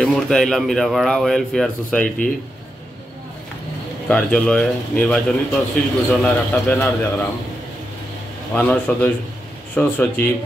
এই মুহূর্তে আইলাম মিরাপাড়া ওয়েলফেয়ার সোসাইটি কার্যালয়ে নির্বাচনী তফসিল ঘোষণার একটা ব্যানার দেখলাম। মানব সদস্য সচিব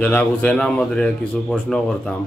জনাব হুসেন আহমদরে কিছু প্রশ্ন করতাম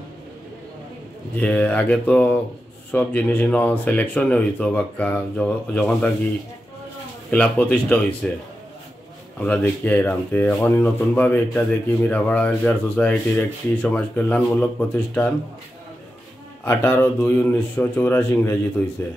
যে আগে তো সব জিনিস সিলেকশনে হইতো বাক্কা যখন থাকি ক্লাব প্রতিষ্ঠা হয়েছে আমরা দেখি আইরাম তো এখন নতুনভাবে এটা দেখি মিরাপাড়া ওয়েলফেয়ার সোসাইটির একটি সমাজ কল্যাণমূলক প্রতিষ্ঠান। আঠারো দুই উনিশশো চৌরাশি ইংরেজিত হয়েছে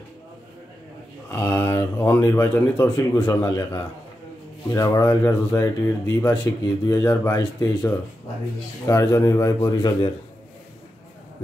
আর অনির্বাচনী তফসিল ঘোষণা লেখা। মিরাপাড়া ওয়েলফেয়ার সোসাইটির দ্বিবার্ষিকী দুই হাজার বাইশ তেইশ কার্যনির্বাহী পরিষদের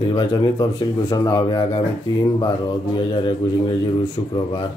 নির্বাচনী তফসিল ঘোষণা হবে আগামী তিন বারো দুই হাজার একুশ ইংরেজি রোজ শুক্রবার।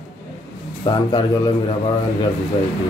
স্থান কার্যালয় মিরাপাড়া ওয়েলফেয়ার সোসাইটি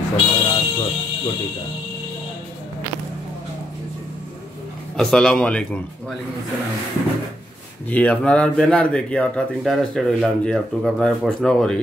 আসসালামু আলাইকুম। ওয়ালাইকুম আসসালাম। জি আপনার আর ব্যানার দেখি হঠাৎ ইন্টারেস্টেড হইলাম যে একটু আপনার প্রশ্ন করি।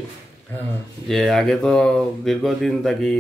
হ্যাঁ। যে আগে তো দীর্ঘদিন থাকি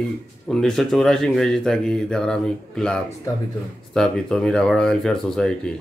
উনিশশো চৌরাশি ইংরেজি থাকি দেখলাম ক্লাব স্থাপিত। স্থাপিত মিরাবাড়া ওয়েলফেয়ার সোসাইটি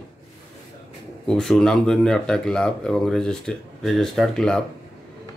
খুব সুনাম সুনামধন্য একটা ক্লাব এবং রেজিস্টার্ড ক্লাব।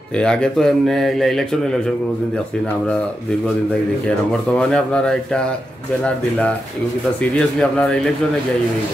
তো আগে তো এমনি ইলেকশন ইলেকশন কোনোদিন দেখছি না আমরা দীর্ঘদিন থেকে দেখি। আর বর্তমানে আপনারা একটা ব্যানার দিলা এগুলো সিরিয়াসলি আপনারা ইলেকশনে গিয়ে হইব?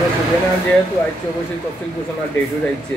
ব্যানার যেহেতু আইছে অবশ্যই তফসিল ঘোষণার ডেটও যাইছে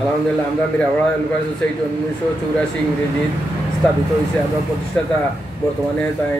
আলহামদুলিল্লাহ আমরা মিরাবড়া ওয়েলফেয়ার সোসাইটি উনিশশো চৌরাশি ইংরেজি স্থাপিত হয়েছে। আমরা প্রতিষ্ঠাতা বর্তমানে তাই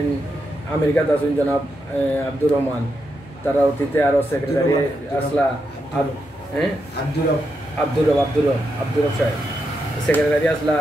আমেরিকাতে আছেন জনাব আব্দুর রহমান। তারা অতীতে আরও সেক্রেটারি আসলা হ্যাঁ আব্দুল রব। আব্দুর রব আব্দুর রব আব্দুর রব সাহেব। সেক্রেটারি আসলা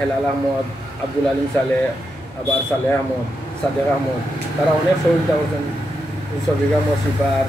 হেলাল আহমদ আব্দুল আলিম সালেহ আবার সালেহ আহমদ সাদেক আহমদ। তারা অনেক সহযোগিতা করছেন। সবিকা মসিফার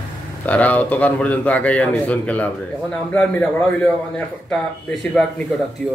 তারা অতকান পর্যন্ত আগাইয়া নিজন ক্লাবরে এখন আমরা মিরাপাড়া হইলে অনেকটা বেশিরভাগ নিকটাত্মীয়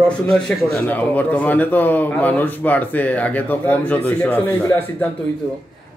রসুনের শেখর না, বর্তমানে তো মানুষ বাড়ছে আগে তো কম সদস্য। এইগুলা সিদ্ধান্ত হইতো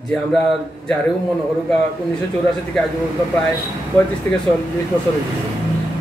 যে আমরা যারেও মনে করুক উনিশশো চৌরাশি থেকে আজ পর্যন্ত প্রায় পঁয়ত্রিশ থেকে চল্লিশ বছর হয়েছে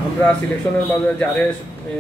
আমরা সিলেকশনের মাঝে যারে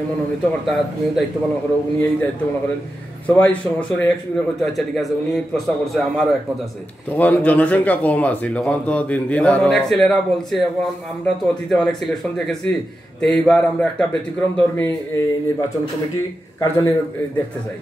মনোনীত কর্তা তুমিও দায়িত্ব পালন করো উনি এই দায়িত্ব পালন করেন। সবাই সমস্যারে এক সুরে করতে আচ্ছা ঠিক আছে উনি প্রস্তাব করছে আমারও একমত আছে। তখন জনসংখ্যা কম আছিল তখন তো দিন দিন অনেক ছেলেরা বলছে এখন আমরা তো অতীতে অনেক সিলেকশন দেখেছি তো এইবার আমরা একটা ব্যতিক্রম ধর্মী এই নির্বাচন কমিটি কার্যনির্বাহ দেখতে চাই।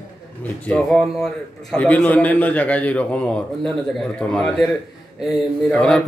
তখন বিভিন্ন অন্যান্য জায়গায় যেরকম অন্যান্য জায়গায়। আমাদের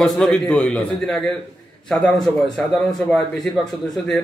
প্রশ্নবিদ্ধ হইল। কিছুদিন আগে সাধারণ সভায় সাধারণ সভায় বেশিরভাগ সদস্যদের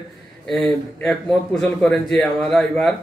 একমত পোষণ করেন যে আমরা এবার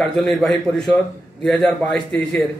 কার্যনির্বাহী পরিষদ দুই হাজার বাইশ তেইশের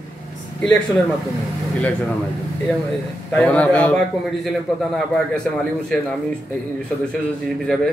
ইলেকশনের মাধ্যমে। ইলেকশনের তাই আমাদের আহ্বায়ক কমিটি ছিলেন প্রধান আহ্বায়ক এস এম আলী হোসেন। আমি সদস্য সচিব হিসাবে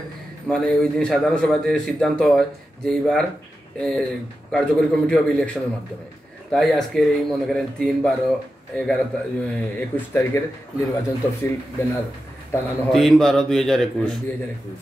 মানে ওই দিন সাধারণ সভাতে সিদ্ধান্ত হয় যে এইবার কার্যকরী কমিটি হবে ইলেকশনের মাধ্যমে। তাই আজকের এই মনে করেন তিন বারো এগারো একুশ তারিখের নির্বাচন তফসিল ব্যানার টানানো হয়। তিন বারো দুই হাজার একুশ। দুই হাজার একুশ।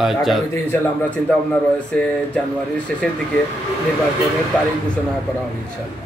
আগামীতে ইনশাল্লাহ আমরা চিন্তা ভাবনা রয়েছে জানুয়ারির শেষের দিকে নির্বাচনের তারিখ ঘোষণা করা হবে ইনশাল্লাহ।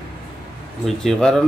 বুঝছি কারণ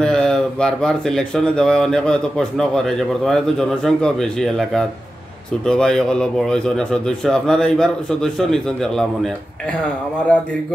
বারবার সিলেকশনে দেওয়া অনেকে হয়তো প্রশ্ন করে যে বর্তমানে তো জনসংখ্যাও বেশি এলাকাত। ছোট ভাই হলো বড় হয়েছে অনেক সদস্য। আপনারা এইবার সদস্য নিচ্ছেন দেখলাম অনেক হ্যাঁ। আমরা দীর্ঘ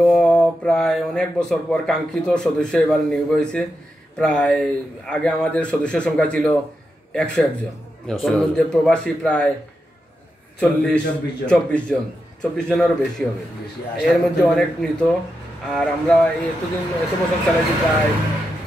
প্রায় অনেক বছর পর কাঙ্ক্ষিত সদস্য এবার নিয়োগ হয়েছে। প্রায় আগে আমাদের সদস্য সংখ্যা ছিল একশো একজন। মধ্যে প্রবাসী প্রায় চল্লিশ চব্বিশ জন। চব্বিশ জন। চব্বিশ জনেরও বেশি হবে। এর মধ্যে অনেক মৃত। আর আমরা এই এতদিন এত বছর চালাইছি প্রায়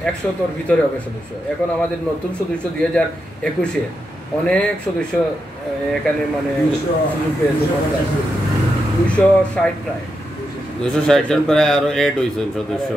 একশো তোর ভিতরে হবে সদস্য। এখন আমাদের নতুন সদস্য দুই হাজার একুশে। অনেক সদস্য এখানে মানে দুইশো ষাট প্রায়। দুইশো ষাট জন প্রায় আরও এড হয়েছেন সদস্য।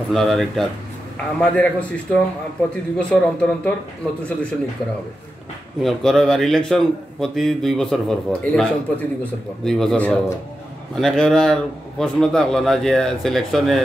আপনার আরেকটা আমাদের এখন সিস্টেম প্রতি দুই বছর অন্তর অন্তর নতুন সদস্য নিয়োগ করা হবে। করো এবার ইলেকশন প্রতি দুই বছর পর পর। ইলেকশন প্রতি দুই বছর পর। দুই বছর পর পর। মানে কেউ আর প্রশ্ন থাকল না যে সিলেকশনে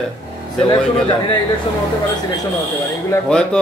হয়তো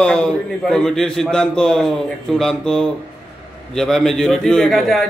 কমিটির সিদ্ধান্ত মানে চূড়ান্ত যেভাবে মেজরিটি দেখা যায়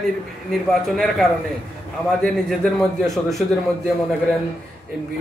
নির্বাচনের কারণে আমাদের নিজেদের মধ্যে সদস্যদের মধ্যে মনে করেন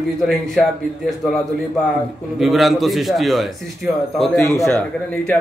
ভিতরে হিংসা বিদ্বেষ দলাদলি বা কোনো বিভ্রান্ত সৃষ্টি হয়। সৃষ্টি হয় তাহলে আমরা। এইটা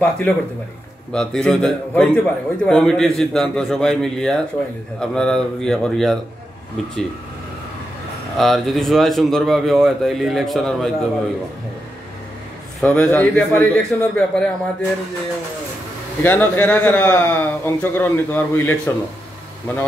বাতিলও করতে পারি। বাতিল। কমিটির সিদ্ধান্ত সবাই মিলিয়া। আপনারা ইয়ে করিয়া বুঝছি আর যদি সবাই সুন্দরভাবে হয় তাইলে ইলেকশনের মাধ্যমে হইব। সবে ব্যাপারে ইলেকশনের ব্যাপারে আমাদের যে এখানে কেরা কেরা অংশগ্রহণ নিতে পারব ইলেকশনও? মানে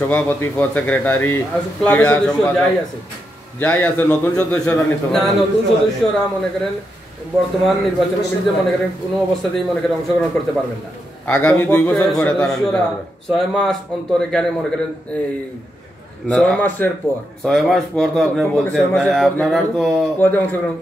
সভাপতি পদ সেক্রেটারি যাই আছে। নতুন সদস্যরা নিতে না নতুন সদস্যরা মনে করেন বর্তমান নির্বাচন কমিটিতে মনে করেন কোনো অবস্থাতেই মনে করেন অংশগ্রহণ করতে পারবেন না। আগামী দুই বছর পরে তারা ছয় মাস অন্তর এখানে মনে করেন এই ছয় মাসের পর। ছয় মাস পর তো আপনি বলছেন ছয় মাসের তাই পর আপনারা তো পদে অংশগ্রহণ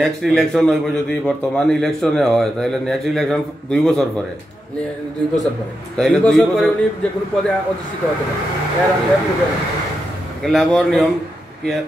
নেক্সট ইলেকশন হইব যদি বর্তমান ইলেকশনে হয় তাহলে নেক্সট ইলেকশন দুই বছর পরে। দুই বছর পরে। তাইলে দুই দুই বছর পরে উনি যে কোনো পদে অধিষ্ঠিত হতে। ক্লাবর নিয়ম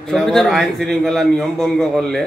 ক্লাবর আইন শৃঙ্খলা নিয়ম ভঙ্গ করলে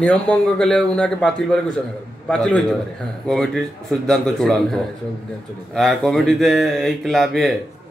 নিয়ম ভঙ্গ করলে উনাকে বাতিল বলে ঘোষণা করে বাতিল হইতে পারে হ্যাঁ। কমিটির সিদ্ধান্ত চূড়ান্ত। হ্যাঁ, কমিটিতে এই ক্লাবে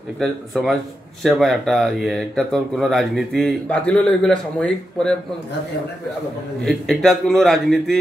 একটা সমাজ সেবা একটা ইয়ে একটা তোর কোনো রাজনীতি বাতিল হলে ওইগুলা সাময়িক পরে একটা কোনো রাজনীতি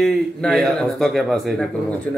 ইয়ে, হস্তক্ষেপ আছে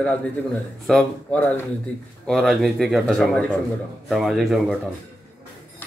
রাজনীতি কোনো সব অরাজনৈতিক। অরাজনৈতিক একটা সংগঠন। সামাজিক সংগঠন।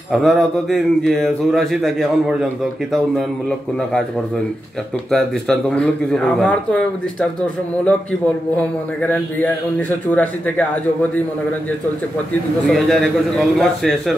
আপনারা অতদিন যে চৌরাশি থেকে এখন পর্যন্ত কিতা উন্নয়নমূলক কোনো কাজ করছেন? একটু তার দৃষ্টান্তমূলক কিছু আমার তো দৃষ্টান্তমূলক কি বলব মনে করেন উনিশশো চুরাশি থেকে আজ অবধি মনে করেন যে চলছে প্রতি দুই হাজার একুশে অলমোস্ট শেষের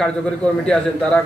কার্যকরী কমিটি আছেন তারা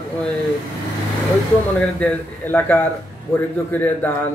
ওই তো মনে করেন এলাকার গরিব দুঃখীর দান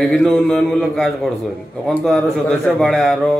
বিভিন্ন উন্নয়নমূলক কাজ করছেন। তখন তো আরও সদস্য বাড়ে আরও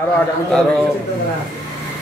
আরও আগামী আরও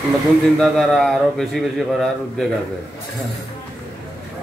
নতুন চিন্তাধারা আরও বেশি বেশি করার উদ্যোগ আছে।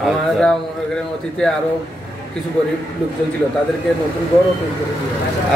আমরা মনে করেন অতীতে আরও কিছু গরিব লোকজন ছিল তাদেরকে নতুন ঘরও তৈরি করে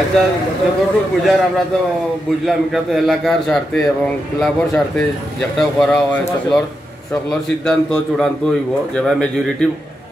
আচ্ছা যতটুকু বুঝার আমরা তো বুঝলাম এটা তো এলাকার স্বার্থে এবং ক্লাবর স্বার্থে যেটাও করা হয় সকলর সকলর সিদ্ধান্ত চূড়ান্ত হইব যেভাবে মেজরিটি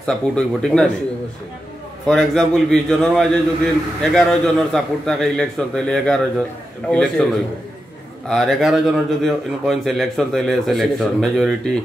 সাপোর্ট হইব ঠিক না ফর এক্সাম্পল বিশ জনের মাঝে যদি এগারো জনের সাপোর্ট থাকে ইলেকশন তাহলে এগারো জন ইলেকশন হইব। আর এগারো জনের যদি কয়েন সিলেকশন তাহলে সিলেকশন মেজরিটি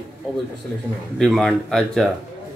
ডিমান্ড আচ্ছা।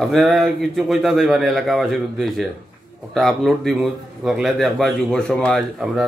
আপনারা কিছু কইতা যাইবানি এলাকাবাসীর উদ্দেশ্যে? একটা আপলোড দিমু সকলে দেখবা যুব সমাজ আমরা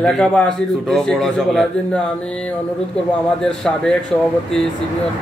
এলাকাবাসীর উদ্দেশ্যে বলার জন্য আমি অনুরোধ করব আমাদের সাবেক সভাপতি সিনিয়র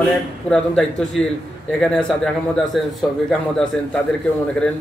অনেক পুরাতন দায়িত্বশীল এখানে সাদি আহমদ আছেন শফিক আহমদ আছেন তাদেরকেও মনে করেন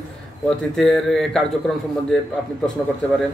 অতীতের কার্যক্রম সম্বন্ধে আপনি প্রশ্ন করতে পারেন।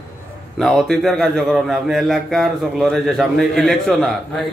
না অতীতের কার্যক্রম না আপনি এলাকার সকলরে যে সামনে ইলেকশন আর হ্যাঁ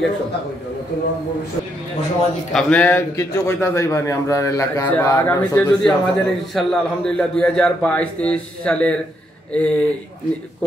আপনি কিছু কইতা যাইবানি আমরা এলাকার আচ্ছা, আগামীতে যদি আমাদের সকল। ইনশাল্লাহ আলহামদুলিল্লাহ দুই হাজার বাইশ তেইশ সালের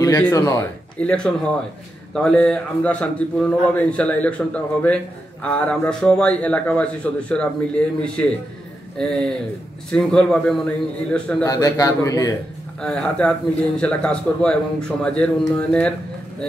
Election হয়। ইলেকশন হয়। তাহলে আমরা শান্তিপূর্ণভাবে ইনশাল্লাহ ইলেকশনটা হবে। আর আমরা সবাই এলাকাবাসী সদস্যরা মিলে মিশে শৃঙ্খলভাবে মানে ইলেকশনটা হাতে হাতে মিলিয়ে ইনশাল্লাহ কাজ করব এবং সমাজের উন্নয়নের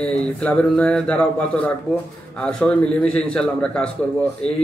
এই ক্লাবের উন্নয়নের ধারা অব্যাহত রাখব। আর সবাই মিলেমিশে ইনশাল্লাহ আমরা কাজ করব। এই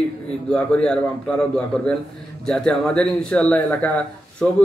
দোয়া করি আর আপনারাও দোয়া করবেন যাতে আমাদের ইনশাল্লাহ এলাকা সব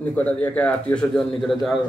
নিকট আত্মীয় স্বজন নিকটে আর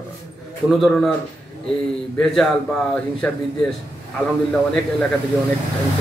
কোনো ধরনের এই ভেজাল বা হিংসা বিদ্বেষ আলহামদুলিল্লাহ অনেক এলাকা থেকে অনেক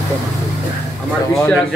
কম আছে। আমার বিশ্বাস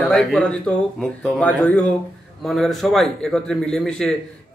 যারাই পরাজিত হোক বা মানে- জয়ী হোক মনে করেন সবাই একত্রে মিলেমিশে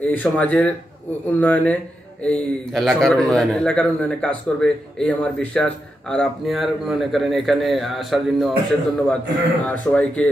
এই সমাজের উন্নয়নে এই এলাকার উন্নয়নে। এলাকার উন্নয়নে কাজ করবে এই আমার বিশ্বাস। আর আপনি আর মনে করেন এখানে আসার জন্য অশেষ ধন্যবাদ। আর সবাইকে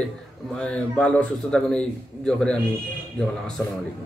ভালো সুস্থ থাকুন। এই জোহরে আমি জহলাম আসসালামু আলাইকুম।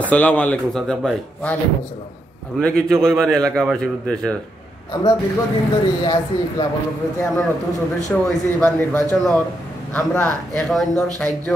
আসসালামু আলাইকুম সাদেক ভাই। ওয়ালাইকুম আসসালাম। আপনি কিছু কইবানি এলাকাবাসীর উদ্দেশ্যে? আমরা দীর্ঘদিন ধরে আছি ক্লাবের আমরা নতুন সদস্য হয়েছি এবার নির্বাচনের। আমরা এক অন্যর সাহায্য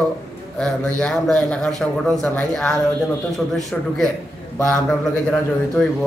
লইয়া আমরা এলাকার সংগঠন চালাই আর ওই যে নতুন সদস্য ঢুকে বা আমরা লগে যারা জড়িত হইব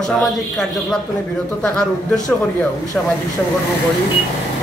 অসামাজিক কার্যকলাপ তুলে বিরত থাকার উদ্দেশ্য করিয়া ওই সামাজিক সংগঠন করি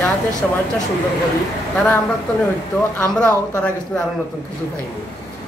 যাতে সমাজটা সুন্দর করি। তারা আমরা তো হইতো আমরাও তারা কিছু আরও নতুন কিছু পাইনি।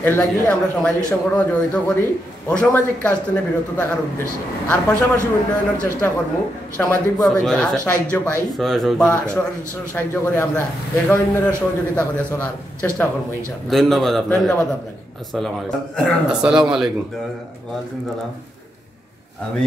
এর লাগি আমরা সামাজিক সংগঠন জড়িত করি অসামাজিক কাজ থেকে বিরত থাকার উদ্দেশ্যে। আর পাশাপাশি উন্নয়নের চেষ্টা করব সামাজিকভাবে যা সাহায্য পাই বা সাহায্য করে আমরা একে অন্যের সহযোগিতা করে চলার চেষ্টা করব ইনশাআল্লাহ। ধন্যবাদ আপনাকে। ধন্যবাদ আপনাকে। আসসালামু আলাইকুম। আসসালামু আলাইকুম। ওয়ালাইকুম সালাম। আমি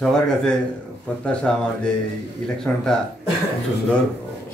সবার কাছে প্রত্যাশা আমার যে ইলেকশনটা সুন্দর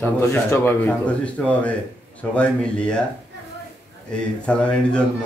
শান্তশিষ্টভাবে শান্তশিষ্টভাবে সবাই মিলিয়া এই চালানোর জন্য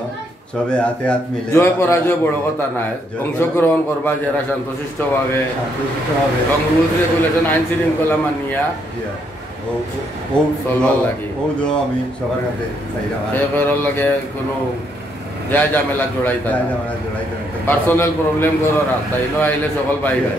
সবে হাতে হাত মিলে জয় পরাজয় বড় কথা নাই। অংশগ্রহণ করবা যারা শান্তশিষ্ট ভাবে শান্তশিষ্টভাবে এবং রুলস রেগুলেশন আইন শৃঙ্খলা মানিয়া। আমি সবার কাছে চাইলাম আর সে করার লগে কোনো যায় ঝামেলা জড়াই পার্সোনাল প্রবলেম করো রাস্তা আইলে সকল বাইরে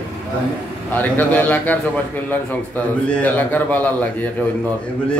আর এটা তো এলাকার সমাজ কল্যাণ সংস্থা এলাকার বালার লাগি একে অন্য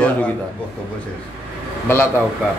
সহযোগিতা। বালা তাওকা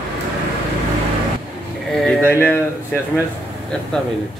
এ, এই তাইলে শেষমেশ একটা মিনিট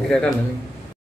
গ্রেটার নানি